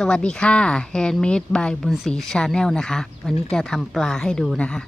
สวัสดีค่ะ Handmade by อุบลศรี Channel นะคะ วันนี้จะทำปลาให้ดูนะคะ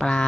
ปลา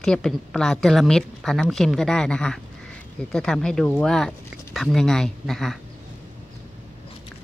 เทียบเป็นปลาจะละเม็ดผัดน้ำเค็มก็ได้นะคะ เดี๋ยวจะทำให้ดูว่าทำยังไงนะคะ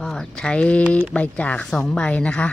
ก็ใช้ใบจากสองใบนะคะ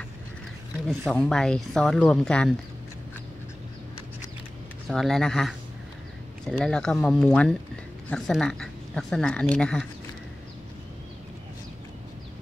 ใช้เป็นสองใบซ้อนรวมกัน ซ้อนแล้วนะคะ เสร็จแล้วเราก็มาม้วนลักษณะลักษณะอันนี้นะคะ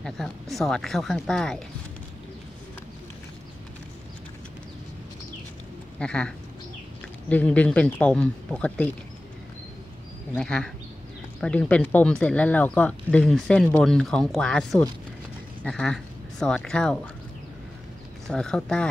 แล้วก็สอดเข้าข้างใต้นะคะ ดึงดึงเป็นปมปกติ เห็นไหมคะพอดึงเป็นปมเสร็จแล้วเราก็ดึงเส้นบนของขวาสุดนะคะ สอดเข้า สอดเข้าใต้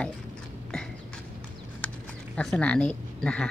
ลักษณะนี้นะคะ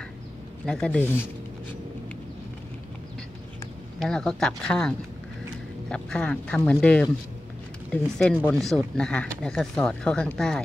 แล้วก็ดึง แล้วเราก็กลับข้าง กลับข้างทำเหมือนเดิม ดึงเส้นบนสุดนะคะ แล้วก็สอดเข้าข้างใต้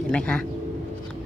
เห็นไหมคะ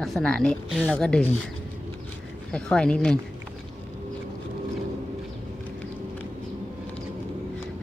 ลักษณะนี้แล้วเราก็ดึง ค่อยๆนิดนึง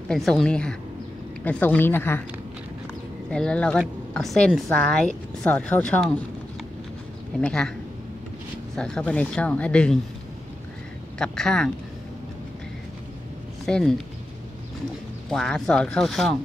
เป็นทรงนี้ค่ะ เป็นทรงนี้นะคะ เสร็จแล้วเราก็เอาเส้นซ้ายสอดเข้าช่อง เห็นไหมคะ สอดเข้าไปในช่องแล้วดึงกลับข้าง ส้น ขวาสอดเข้าช่อง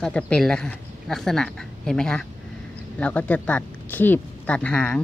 ก็จะเป็นแล้วค่ะ ลักษณะเห็นไหมคะเราก็จะตัดคีบตัดหาง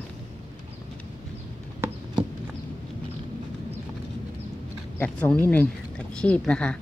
จัดทรงนิดนึงตัดคีบนะคะ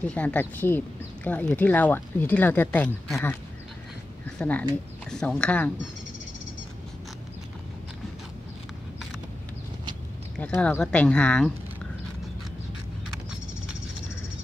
ที่การตัดคีบก็อยู่ที่เราอะอยู่ที่เราจะแต่งนะคะ ลักษณะนี้สองข้างแล้วก็เราก็แต่งหาง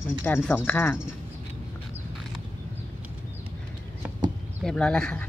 เหมือนกันสองข้าง เรียบร้อยแล้วค่ะ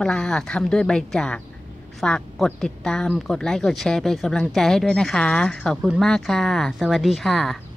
ปลาทำด้วยใบจากฝากกดติดตาม กดไลค์ กดแชร์ เป็นกำลังใจให้ด้วยนะคะ ขอบคุณมากค่ะ สวัสดีค่ะ